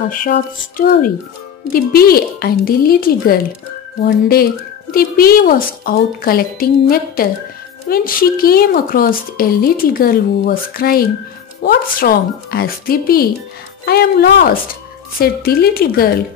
A short story The Bee and the Little Girl. One day, the bee was out collecting nectar when she came across a little girl who was crying. What's wrong? asked the bee. I am lost, said the little girl.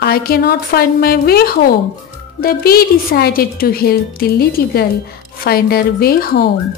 I cannot find my way home. The bee decided to help the little girl find her way home.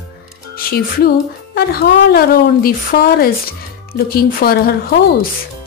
She flew all around the forest looking for her house.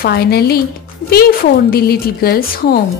Finally, Bee found the little girl's home.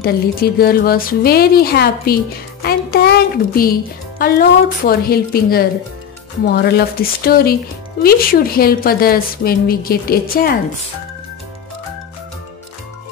The little girl was very happy and thanked Bee a lot for helping her. Moral of the story We should help others when we get a chance.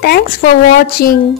Thanks for watching.